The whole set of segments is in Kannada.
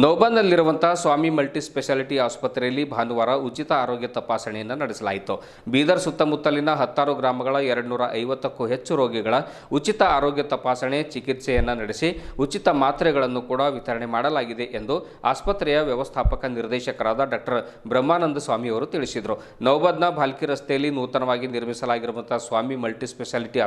ನೌಬಾನ್ನಲ್ಲಿರುವಂತಹ ಸ್ವಾಮಿ ಮಲ್ಟಿ ಸ್ಪೆಷಾಲಿಟಿ ಆಸ್ಪತ್ರೆಯಲ್ಲಿ ಭಾನುವಾರ ಉಚಿತ ಆರೋಗ್ಯ ತಪಾಸಣೆಯನ್ನು ನಡೆಸಲಾಯಿತು. ಬೀದರ್ ಸುತ್ತಮುತ್ತಲಿನ ಹತ್ತಾರು ಗ್ರಾಮಗಳ ಎರಡುನೂರ ಐವತ್ತಕ್ಕೂ ಹೆಚ್ಚು ರೋಗಿಗಳ ಉಚಿತ ಆರೋಗ್ಯ ತಪಾಸಣೆ ಚಿಕಿತ್ಸೆಯನ್ನು ನಡೆಸಿ ಉಚಿತ ಮಾತ್ರೆಗಳನ್ನು ಕೂಡ ವಿತರಣೆ ಮಾಡಲಾಗಿದೆ ಎಂದು ಆಸ್ಪತ್ರೆಯ ವ್ಯವಸ್ಥಾಪಕ ನಿರ್ದೇಶಕರಾದ ಡಾಕ್ಟರ್ ಬ್ರಹ್ಮಾನಂದ ಸ್ವಾಮಿ ಅವರು ತಿಳಿಸಿದರು. ನೌಬಾದ್ನ ಭಾಲ್ಕಿ ರಸ್ತೆಯಲ್ಲಿ ನೂತನವಾಗಿ ನಿರ್ಮಿಸಲಾಗಿರುವಂತಹ ಸ್ವಾಮಿ ಮಲ್ಟಿ ಸ್ಪೆಷಾಲಿಟಿ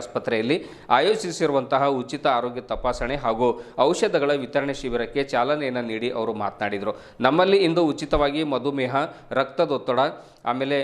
ಆಸ್ಪತ್ರೆಯಲ್ಲಿ ಆಯೋಜಿಸಿರುವಂತಹ ಉಚಿತ ಆರೋಗ್ಯ ತಪಾಸಣೆ ಹಾಗೂ ಔಷಧಗಳ ವಿತರಣೆ ಶಿಬಿರಕ್ಕೆ ಚಾಲನೆಯನ್ನು ನೀಡಿ ಅವರು ಮಾತನಾಡಿದರು. ನಮ್ಮಲ್ಲಿ ಇಂದು ಉಚಿತವಾಗಿ ಮಧುಮೇಹ, ರಕ್ತದೊತ್ತಡ, ಆಮೇಲೆ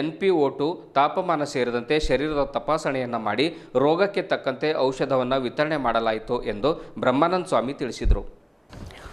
ಎನ್ ಪಿ ಓಟು ತಾಪಮಾನ ಸೇರಿದಂತೆ ಶರೀರದ ತಪಾಸಣೆಯನ್ನು ಮಾಡಿ ರೋಗಕ್ಕೆ ತಕ್ಕಂತೆ ಔಷಧವನ್ನು ವಿತರಣೆ ಮಾಡಲಾಯಿತು ಎಂದು ಬ್ರಹ್ಮಾನಂದ ಸ್ವಾಮಿ ತಿಳಿಸಿದರು.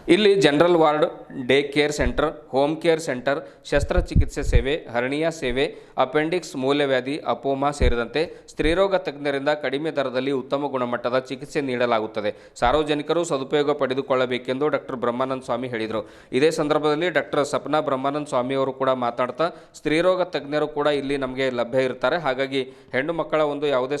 ಇಲ್ಲಿ general ward day care centre home care centre ಶಸ್ತ್ರಚಿಕಿತ್ಸೆ ಸೇವೆ ಹರ್ನಿಯಾ ಸೇವೆ ಅಪೆಂಡಿಕ್ಸ್ ಮೂಲವ್ಯಾಧಿ ಅಪೋಮಾ ಸೇರಿದಂತೆ ಸ್ತ್ರೀರೋಗ ತಜ್ಞರಿಂದ ಕಡಿಮೆ ದರದಲ್ಲಿ ಉತ್ತಮ ಗುಣಮಟ್ಟದ ಚಿಕಿತ್ಸೆ ನೀಡಲಾಗುತ್ತದೆ. ಸಾರ್ವಜನಿಕರು ಸದುಪಯೋಗ ಪಡೆದುಕೊಳ್ಳಬೇಕೆಂದು ಡಾಕ್ಟರ್ ಬ್ರಹ್ಮಾನಂದ ಸ್ವಾಮಿ ಹೇಳಿದರು. ಇದೇ ಸಂದರ್ಭದಲ್ಲಿ ಡಾಕ್ಟರ್ ಸಪ್ನಾ ಬ್ರಹ್ಮಾನಂದ ಸ್ವಾಮಿ ಅವರು ಕೂಡ ಮಾತಾಡ್ತಾ ಸ್ತ್ರೀರೋಗ ತಜ್ಞರು ಕೂಡ ಇಲ್ಲಿ ನಮಗೆ ಲಭ್ಯ ಇರ್ತಾರೆ. ಹಾಗಾಗಿ ಹೆಣ್ಣು ಮಕ್ಕಳ ಒಂದು ಯಾವುದೇ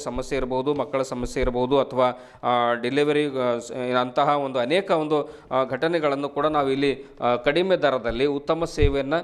ಸಮಸ್ಯೆ ಇರಬಹುದು ಮಕ್ಕಳ ಸಮಸ್ಯೆ ಇರಬಹುದು ಅಥವಾ ಡೆಲಿವರಿ ಅಂತಹ ಒಂದು ಅನೇಕ ಒಂದು ಆ, ಘಟನೆಗಳನ್ನು ಕೂಡ ನಾವು ಇಲ್ಲಿ ಕಡಿಮೆ ದರದಲ್ಲಿ ಉತ್ತಮ ಸೇವೆಯನ್ನು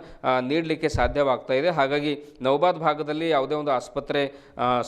ನೀಡಲಿಕ್ಕೆ ಸಾಧ್ಯವಾಗ್ತಾ ಇದೆ. ಹಾಗಾಗಿ ನವಬಾದ್ ಭಾಗದಲ್ಲಿ ಯಾವುದೇ ಒಂದು ಆಸ್ಪತ್ರೆ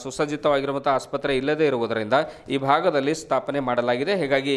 ಸುಸಜ್ಜಿತವಾಗಿರುವಂಥ ಆಸ್ಪತ್ರೆ ಇಲ್ಲದೇ ಇರುವುದರಿಂದ ಈ ಭಾಗದಲ್ಲಿ ಸ್ಥಾಪನೆ ಮಾಡಲಾಗಿದೆ. ಹೀಗಾಗಿ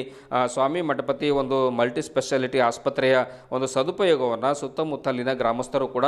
ಸ್ವಾಮಿ ಮಠಪತಿ ಒಂದು ಮಲ್ಟಿ ಸ್ಪೆಷಾಲಿಟಿ ಆಸ್ಪತ್ರೆಯ ಒಂದು ಸದುಪಯೋಗವನ್ನು ಸುತ್ತಮುತ್ತಲಿನ ಗ್ರಾಮಸ್ಥರು ಕೂಡ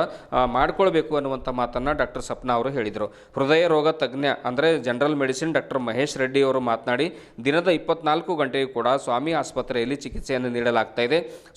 ಮಾಡಿಕೊಳ್ಬೇಕು ಅನ್ನುವಂಥ ಮಾತನ್ನು ಡಾಕ್ಟರ್ ಸಪ್ನಾ ಅವರು ಹೇಳಿದರು. ಹೃದಯ ರೋಗ ತಜ್ಞ ಅಂದರೆ general medicine doctor Mahesh Reddy ಅವರು ಮಾತನಾಡಿ, ದಿನದ ಇಪ್ಪತ್ನಾಲ್ಕು ಗಂಟೆಯೂ ಕೂಡ ಸ್ವಾಮಿ ಆಸ್ಪತ್ರೆಯಲ್ಲಿ ಚಿಕಿತ್ಸೆಯನ್ನು ನೀಡಲಾಗ್ತಾ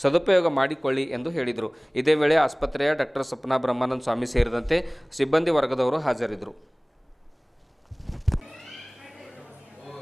ಸದುಪಯೋಗ ಮಾಡಿಕೊಳ್ಳಿ ಎಂದು ಹೇಳಿದರು. ಇದೇ ವೇಳೆ ಆಸ್ಪತ್ರೆಯ ಡಾಕ್ಟರ್ ಸಪ್ನಾ ಬ್ರಹ್ಮಾನಂದ ಸ್ವಾಮಿ ಸೇರಿದಂತೆ ಸಿಬ್ಬಂದಿ ವರ್ಗದವರು ಹಾಜರಿದ್ದರು.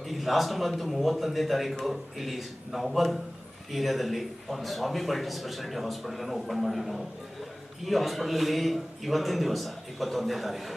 ಈಗ ಲಾಸ್ಟ್ ಮಂತ್ ಮೂವತ್ತೊಂದನೇ ತಾರೀಕು ಇಲ್ಲಿ ನವಬಾದ್ ಏರಿಯಾದಲ್ಲಿ ಒಂದು ಸ್ವಾಮಿ ಮಲ್ಟಿ ಸ್ಪೆಷಾಲಿಟಿ ಹಾಸ್ಪಿಟಲನ್ನು ಓಪನ್ ಮಾಡಿವಿ ನಾವು. ಈ ಹಾಸ್ಪಿಟಲಲ್ಲಿ ಇವತ್ತಿನ ದಿವಸ, ಇಪ್ಪತ್ತೊಂದನೇ ತಾರೀಕು,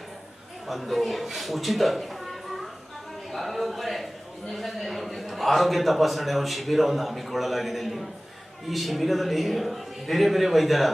ಒಂದು ಉಚಿತ ಆರೋಗ್ಯ ತಪಾಸಣೆ ಶಿಬಿರವನ್ನು ಹಮ್ಮಿಕೊಳ್ಳಲಾಗಿದೆ ಇಲ್ಲಿ. ಈ ಶಿಬಿರದಲ್ಲಿ ಬೇರೆ ಬೇರೆ ವೈದ್ಯರ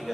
ಈಗ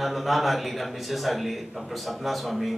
ನಾನು, ನಾನಾಗಲಿ ನನ್ನ ಮಿಸ್ಸಸ್ ಆಗಲಿ ಡಾಕ್ಟರ್ ಸಪ್ನಾ ಸ್ವಾಮಿ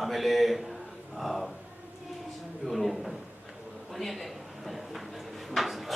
ಆಮೇಲೆ ಇವರು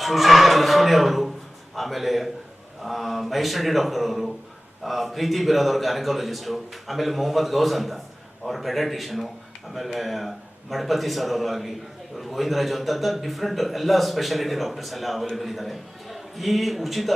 ಶಿವಶಂಕರ್ ಲಕ್ಷ್ಮಣಿ ಅವರು, ಆಮೇಲೆ ಮಹೇಶ್ವರಿ ಡಾಕ್ಟರ್ ಅವರು ಪ್ರೀತಿ ಬಿರಾದವ್ರ ಗ್ಯಾನಕಾಲಜಿಸ್ಟು ಆಮೇಲೆ ಮೊಹಮ್ಮದ್ ಗೌಸ್ ಅಂತ, ಅವ್ರ ಪೆಡಾಟಿಷನು ಆಮೇಲೆ ಮಡಪತಿ ಸರ್ ಅವರು ಆಗಲಿ, ಇವರು ಗೋವಿಂದರಾಜು ಅಂತ ಡಿಫ್ರೆಂಟ್ ಎಲ್ಲ ಸ್ಪೆಷಾಲಿಟಿ ಡಾಕ್ಟರ್ಸ್ ಎಲ್ಲ ಅವೈಲೇಬಲ್ ಇದ್ದಾರೆ ಈ ಉಚಿತ,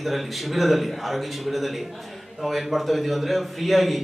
ಇದರಲ್ಲಿ, ಶಿಬಿರದಲ್ಲಿ, ಆರೋಗ್ಯ ಶಿಬಿರದಲ್ಲಿ ನಾವು ಏನು ಮಾಡ್ತಾ ಇದ್ದೀವಿ ಅಂದರೆ ಫ್ರೀಯಾಗಿ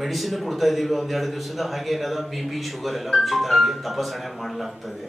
ಮೆಡಿಸಿನ್ ಕೊಡ್ತಾ ಇದ್ದೀವಿ ಒಂದೆರಡು ದಿವಸದ ಹಾಗೆ ಏನಾದ ಬಿ ಪಿ, ಶುಗರ್ ಎಲ್ಲ ಉಚಿತವಾಗಿ ತಪಾಸಣೆ ಮಾಡಲಾಗ್ತದೆ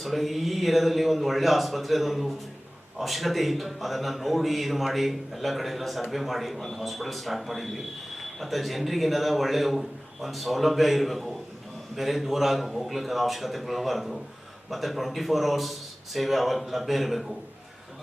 ಸಲುವಾಗಿ ಈ ಏರಿಯಾದಲ್ಲಿ ಒಂದು ಒಳ್ಳೆ ಆಸ್ಪತ್ರೆ ಅದೊಂದು ಅವಶ್ಯಕತೆ ಇತ್ತು. ಅದನ್ನ ನೋಡಿ, ಇದು ಮಾಡಿ, ಎಲ್ಲ ಕಡೆ ಎಲ್ಲ ಸರ್ವೆ ಮಾಡಿ, ಒಂದು ಹಾಸ್ಪಿಟಲ್ ಸ್ಟಾರ್ಟ್ ಮಾಡಿದ್ವಿ. ಮತ್ತು ಜನರಿಗೆ ಏನಾದ ಒಳ್ಳೆ ಒಂದು ಸೌಲಭ್ಯ ಇರಬೇಕು. ಬೇರೆ ದೂರ ಹೋಗ್ಲಿಕ್ಕೆ ಅವಶ್ಯಕತೆ ಬೀಳಬಾರ್ದು ಮತ್ತು ಟ್ವೆಂಟಿ ಫೋರ್ ಅವರ್ಸ್ ಸೇವೆ ಅವ ಲಭ್ಯ ಇರಬೇಕು.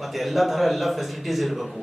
ಮತ್ತು ಎಲ್ಲ ಥರ ಎಲ್ಲ ಫೆಸಿಲಿಟೀಸ್ ಇರಬೇಕು.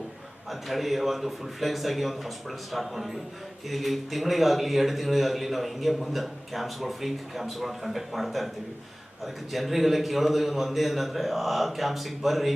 ಅಂಥೇಳಿ ಒಂದು ಫುಲ್ ಫ್ಲೆಕ್ಸ್ ಆಗಿ ಒಂದು ಹಾಸ್ಪಿಟಲ್ ಸ್ಟಾರ್ಟ್ ಮಾಡಿದ್ವಿ. ಇಲ್ಲಿ ತಿಂಗಳಿಗಾಗಲಿ, ಎರಡು ತಿಂಗಳಿಗಾಗಲಿ ನಾವು ಹಿಂಗೆ ಮುಂದೆ ಕ್ಯಾಂಪ್ಸ್ಗಳು ಫ್ರೀ ಕ್ಯಾಂಪ್ಸ್ಗಳನ್ನ ಕಂಡಕ್ಟ್ ಮಾಡ್ತಾ ಇರ್ತೀವಿ. ಅದಕ್ಕೆ ಜನರಿಗೆಲ್ಲ ಕೇಳೋದು ಒಂದೇ ಏನಂದರೆ, ಆ ಕ್ಯಾಂಪ್ಸಿಗೆ ಬರ್ರಿ.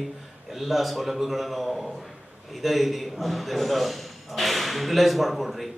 ಎಲ್ಲ ಸೌಲಭ್ಯಗಳನ್ನು ಇದೇ ಇದೆ ಯುಟಿಲೈಸ್ ಮಾಡಿಕೊಡ್ರಿ.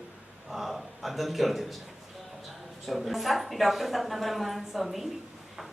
ಅಂತಂದು ಕೇಳ್ತೀವಿ ಸರ್ ಡಾಕ್ಟರ್ ಸಪ್ನ ಸ್ವಾಮಿ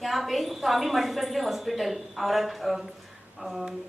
यहाँ पे स्वामी मल्टीपल हॉस्पिटल औरत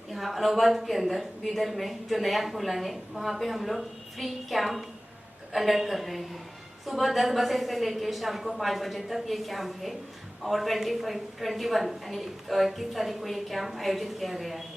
यहाँ अनोबाद के अंदर, बीदर में, जो नया खोला है, वहाँ पे हम लोग फ्री कैंप कंडक्ट कर रहे हैं। सुबह दस बजे से लेके शाम को पाँच बजे तक ये कैंप है, और ट्वेंटी फाइव ट्वेंटी वन यानी इक्कीस तारीख को ये कैंप आयोजित किया गया है।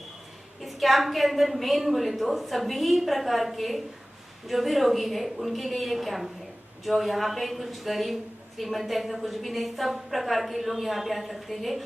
इस कैंप के अंदर मेन बोले तो सभी प्रकार के जो भी रोगी है, उनके लिए ये कैंप है। जो यहाँ पे कुछ गरीब श्रीमंत ऐसा कुछ भी नहीं सब प्रकार के लोग यहाँ पे आ सकते हैं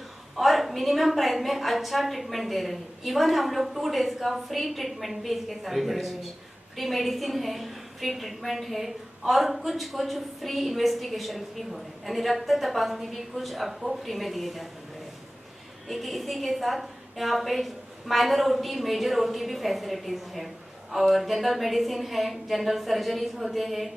और मिनिमम प्राइस में अच्छा ट्रीटमेंट दे रहे हैं। इवन हम लोग टू डेज़ का फ्री ट्रीटमेंट भी इसके साथ दे रहे हैं। फ्री मेडिसिन है फ्री ट्रीटमेंट है और कुछ कुछ फ्री इन्वेस्टिगेशन भी हो रहे हैं। यानी रक्त तपासनी भी कुछ आपको फ्री में दिए जा सकते हैं। एक इसी के साथ यहाँ पे माइनर ओटी मेजर ओटी भी फैसिलिटीज़ है। और जनरल मेडिसिन है जनरल सर्जरीज होते हैं।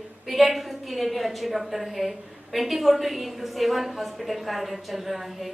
पीडियाट्रिक्स के लिए भी अच्छे डॉक्टर है। Twenty four to into seven hospital कार्यरत चल रहा है।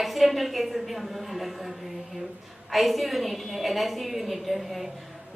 एक्सीडेंटल केसेस भी हम लोग हैंडल कर रहे हैं। आईसीयू यूनिट है एनआईसीयू यूनिट है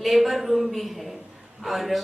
लेबर रूम भी है और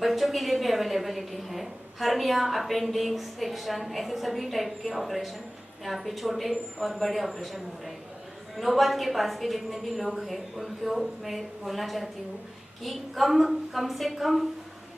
बच्चों के लिए भी अवेलेबिलिटी है। हर्निया अपेंडिक्स सेक्शन ऐसे सभी टाइप के ऑपरेशन यहाँ पे छोटे और बड़े ऑपरेशन हो रहे हैं। नौबाद के पास के जितने भी लोग हैं उनको मैं बोलना चाहती हूँ कि कम कम से कम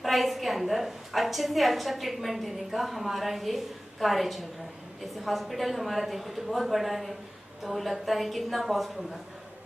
प्राइस के अंदर अच्छे से अच्छा ट्रीटमेंट देने का हमारा ये कार्य चल रहा है। जैसे हॉस्पिटल हमारा देखें तो बहुत बड़ा है तो लगता है कितना कॉस्ट होगा।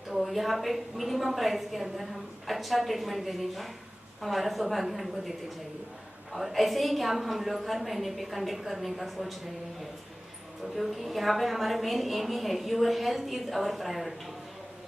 तो यहाँ पे मिनिमम प्राइस के अंदर हम अच्छा ट्रीटमेंट देने का हमारा सौभाग्य हमको देते चाहिए और ऐसे ही कैंप हम लोग हर महीने पे कंडक्ट करने का सोच रहे हैं। तो क्योंकि यहाँ पे हमारा मेन एम ही है your health is our priority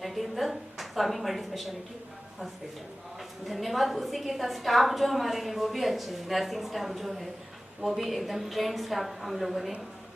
that is the Swami multi speciality hospital धन्यवाद। उसी के साथ स्टाफ जो हमारे हैं, वो भी अच्छे हैं। नर्सिंग स्टाफ जो है, वो भी एकदम ट्रेंड स्टाफ हम लोगों ने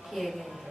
किए गए हैं।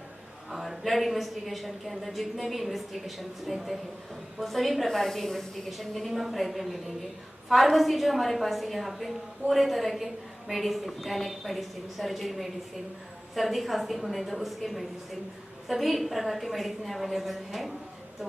और ब्लड इन्वेस्टिगेशन के अंदर जितने भी इन्वेस्टिगेशन रहते हैं, वो सभी प्रकार के इन्वेस्टिगेशन मिनिमम प्राइस में मिलेंगे। फार्मेसी जो हमारे पास है, यहाँ पे पूरे तरह के medicine gynaec medicine surgery medicine सर्दी खांसी होने तो उसके मेडिसिन सभी प्रकार के मेडिसिन अवेलेबल हैं। तो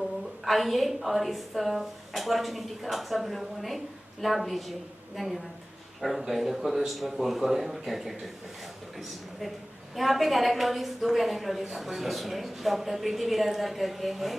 आइए और इस अपॉर्चुनिटी का आप सब लोगों ने लाभ लीजिए। धन्यवाद। मैडम गायनेकोलॉजिस्ट में कौन कौन है और क्या क्या ट्रीटमेंट है यहाँ पे गैनेकोलॉजिस्ट दो गैनेकोलॉजिस्ट अपॉइंटेड है डॉक्टर प्रीति विराजदार करके है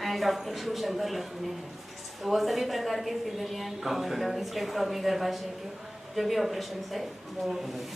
एंड डॉक्टर शिव शंकर लखने हैं। तो वो सभी प्रकार के सिजरियन और हिस्टेक्टोमी गर्भाशय के जो भी ऑपरेशन है वो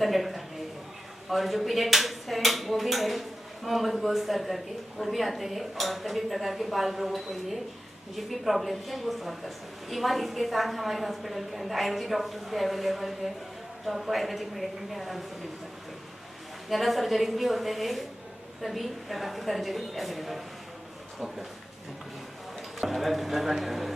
कंडक्ट कर रहे हैं। और जो पीडियाट्रिक्स है वो भी है। मोहम्मद गोल सर करके वो भी आते हैं और सभी प्रकार के बाल रोगों के लिए जीपी प्रॉब्लम है वो सॉल्व कर सकते हैं इवन इसके साथ हमारे हॉस्पिटल के अंदर आयुर्वेदिक डॉक्टर्स भी अवेलेबल है तो आपको आयुर्वेदिक मेडिसिन भी आराम से मिल सकते हैं जनरल सर्जरीज भी होते हैं सभी प्रकार की सर्जरीज अवेलेबल है ओके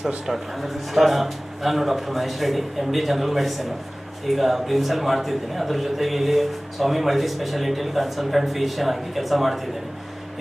ಸರ್ ಸ್ಟಾರ್ಟ್ ನಾನು doctor Mahesh Reddy M D general medicine ಈಗ ಪ್ರಿನ್ಸಲ್ಲಿ ಮಾಡ್ತಿದ್ದೀನಿ. ಅದ್ರ ಜೊತೆಗೆ ಇಲ್ಲಿ ಸ್ವಾಮಿ ಮಲ್ಟಿ ಸ್ಪೆಷಾಲಿಟಿಯಲ್ಲಿ ಕನ್ಸಲ್ಟೆಂಟ್ ಫಿಸಿಷಿಯನ್ ಆಗಿ ಕೆಲಸ ಮಾಡ್ತಿದ್ದೀನಿ.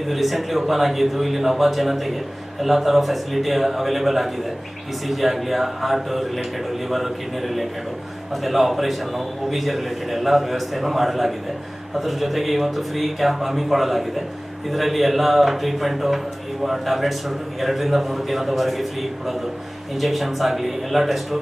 ಇದು ರೀಸೆಂಟ್ಲಿ ಓಪನ್ ಆಗಿದ್ದು, ಇಲ್ಲಿ ನವ ಜನತೆಗೆ ಎಲ್ಲ ಥರ ಫೆಸಿಲಿಟಿ ಅವೈಲೇಬಲ್ ಆಗಿದೆ. ಇ ಸಿ ಜಿ ಆಗಲಿ heart related liver kidney related ಮತ್ತೆಲ್ಲ ಆಪರೇಷನ್ನು ಒ ಬಿ ಜಿ ರಿಲೇಟೆಡ್ ಎಲ್ಲ ವ್ಯವಸ್ಥೆಯನ್ನು ಮಾಡಲಾಗಿದೆ. ಅದ್ರ ಜೊತೆಗೆ ಇವತ್ತು ಫ್ರೀ ಕ್ಯಾಂಪ್ ಹಮ್ಮಿಕೊಳ್ಳಲಾಗಿದೆ. ಇದರಲ್ಲಿ ಎಲ್ಲ ಟ್ರೀಟ್ಮೆಂಟು ಇವ ಟ್ಯಾಬ್ಲೆಟ್ಸ್ ಎರಡರಿಂದ ಮೂರು ದಿನದವರೆಗೆ ಫ್ರೀ ಕೊಡೋದು ಇಂಜೆಕ್ಷನ್ಸ್ ಆಗಲಿ, ಎಲ್ಲ ಟೆಸ್ಟು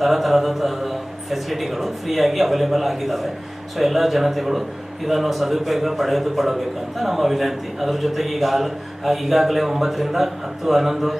ಥರ ಥರದ ಫೆಸಿಲಿಟಿಗಳು ಫ್ರೀಯಾಗಿ ಅವೈಲೇಬಲ್ ಆಗಿದ್ದಾವೆ ಸೊ ಎಲ್ಲ ಜನತೆಗಳು ಇದನ್ನು ಸದುಪಯೋಗ ಪಡೆದುಕೊಳ್ಳಬೇಕು ಅಂತ ನಮ್ಮ ವಿನಂತಿ. ಅದ್ರ ಜೊತೆಗೆ ಈಗ ಈಗಾಗಲೇ ಒಂಬತ್ತರಿಂದ ಹತ್ತು, ಹನ್ನೊಂದು,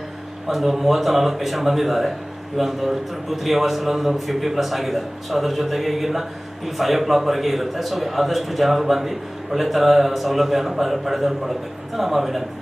ಒಂದು ಮೂವತ್ತು ನಾಲ್ಕು ಪೇಷಂಟ್ ಬಂದಿದ್ದಾರೆ. ಇವೊಂದು ಟೂ ತ್ರೀ ಅವರ್ಸಲ್ಲಿ ಒಂದು ಫಿಫ್ಟಿ ಪ್ಲಸ್ ಆಗಿದೆ. ಸೊ ಅದ್ರ ಜೊತೆಗೆ ಈಗಿನ ಇಲ್ಲಿ ಫೈವ್ ಓ ಕ್ಲಾಕ್ವರೆಗೆ ಇರುತ್ತೆ. ಸೊ ಆದಷ್ಟು ಜನರು ಬಂದು ಒಳ್ಳೆ ಥರ ಸೌಲಭ್ಯವನ್ನು ಪಡೆದುಕೊಳ್ಳಬೇಕು ಅಂತ ನಮ್ಮ ವಿನಂತಿ.